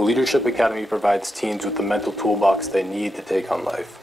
The Leadership Academy provides teens with the mental toolbox they need to take on life.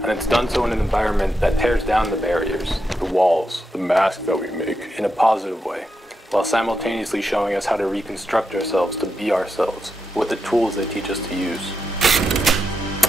And it's done so in an environment that tears down the barriers, the walls, the mask that we make in a positive way, while simultaneously showing us how to reconstruct ourselves to be ourselves with the tools they teach us to use.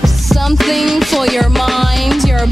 Something for your mind, your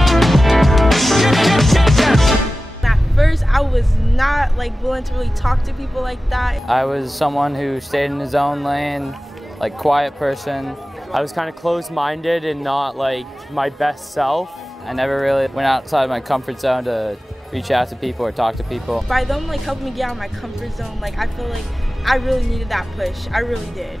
not like willing to really talk to people like that. I was someone who stayed in his own lane, like quiet person. I was kind of closed-minded and not like my best self. I never really went outside my comfort zone to reach out to people or talk to people. By them like helping me get out of my comfort zone, like I feel like I really needed that push. I really did.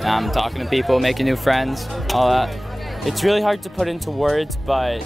Um, talking to people, making new friends, all that. It's really hard to put into words, but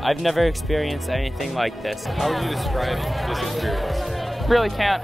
I've never experienced anything like this. How would you describe this experience? Really can't.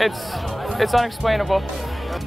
It's it's unexplainable.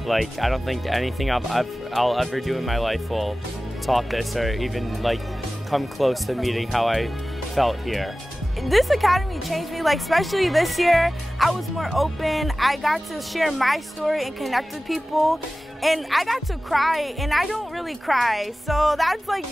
Like I don't think anything I've, I've, I'll ever do in my life will top this or even like come close to meeting how I felt here. This academy changed me, like especially this year, I was more open. I got to share my story and connect with people. And I got to cry and I don't really cry. So that's like,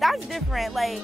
that's different. Like